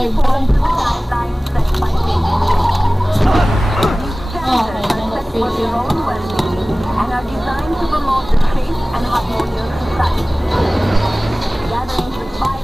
like falling to the guidelines set and are designed to promote safe and harmonious society.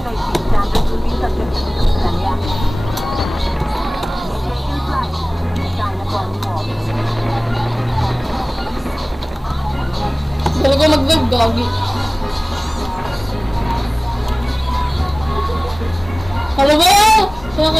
Which these standards will be to disciplinary action.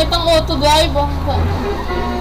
Nakita ang auto drive, ah.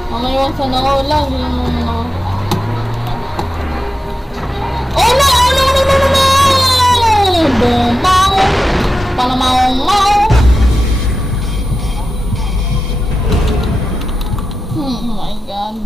Ang iwan sa nakawala, hindi naman na. Oh no! Oh no! No! No! No! No! Bumaw! Panamaw-maw! Oh my god.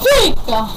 Freak! ah.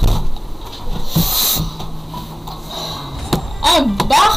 I'm back!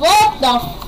What the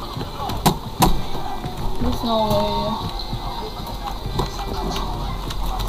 There's no way.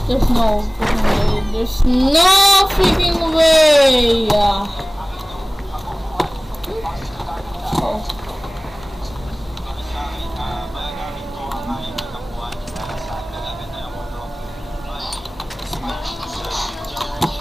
There's no freaking way. There's no freaking way! Oh.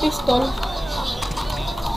Pistol.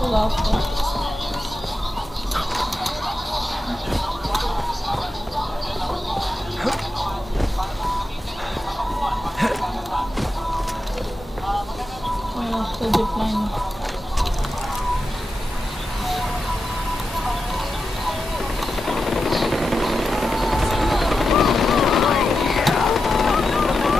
Wala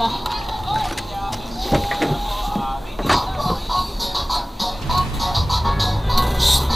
吧。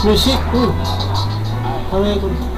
没，嗯，还没有。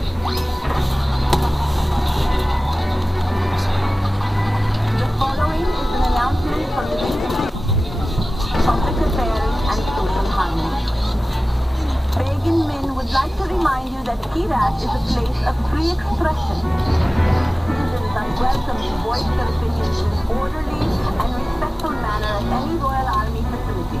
Orderly and respectful manner at any Royal Army facility.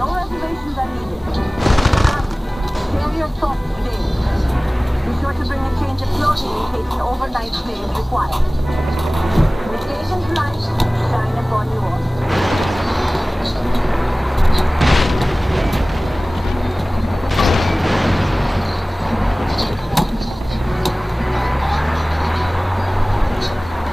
No reservations are needed. Share your thoughts today. Be sure to bring a change of clothing in case an overnight stay is required. May Pagan's light shine upon you all.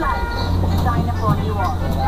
Pagan's light shine upon you all.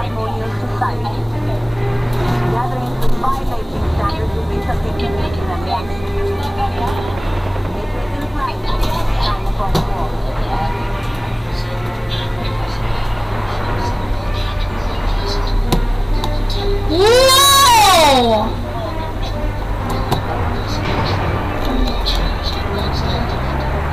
Harmonious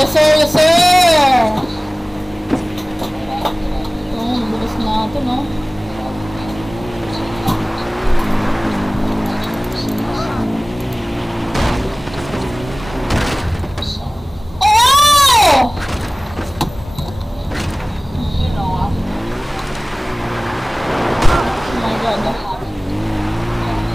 eu sou, eu sou.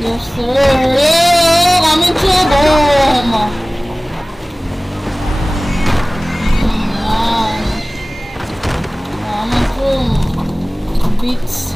Yes, sir. Yeah, coming to boom. Yan. Coming to beats.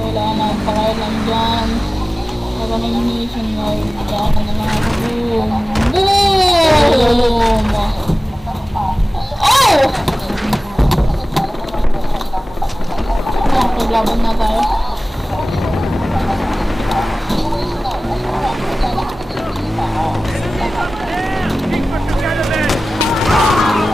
Wala na akong pakialam dyan. Na yung mission na Wala na lang ako.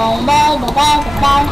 còn ba và ba và ba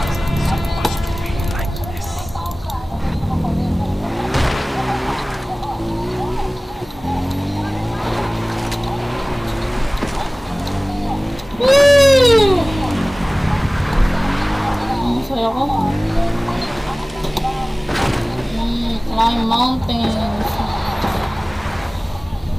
Climb mountains.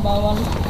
Bawal.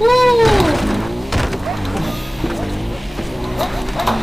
Woo!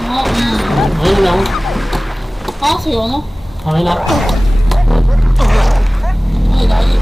Ah, mm. Okay na lang. Ah, sa'yo, ano? Okay na. Ay, dali.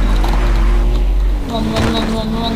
Run, run, run, run, run.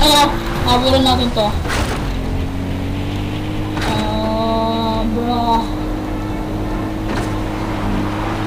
Ano? Habulin natin to. Ah, bro.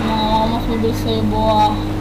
Mga mas mabilis sa'yo, buwa.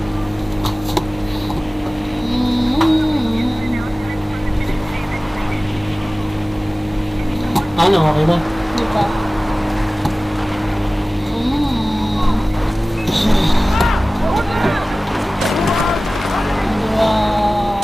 好的吗？嗯。好的好的好的好的好的好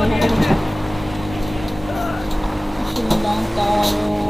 的好的好的好的好的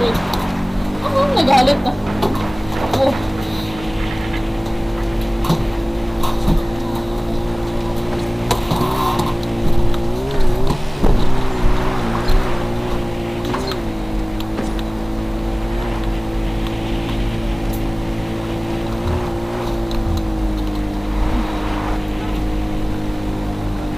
wait. Ako, nagalit ah. Oh.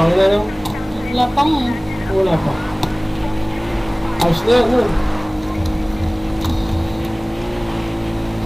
Okay na lang? Wala pang eh. Wala pa. Ayos na yan, nun.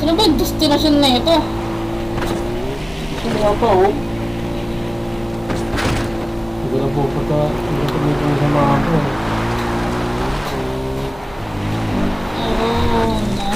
Ano ba yung destination na ito? Wala pa, oh. Hindi na po pagka, hindi na po dito sa mga ako. eh. Oh, na.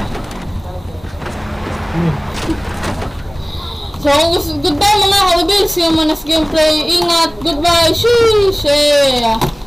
Hmm. So, goodbye mga kaibils. Yung manas gameplay. Ingat. Goodbye. Sheesh. Eh.